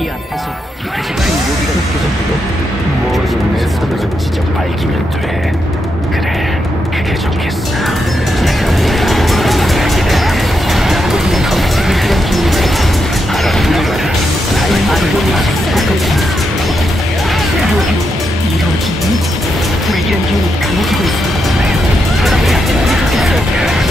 이 앞에서 다시 큰 요기가 느껴졌고 모든 내 손으로 찢어 밝히면 돼. 그래, 그게 좋겠어.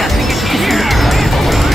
i think it's here!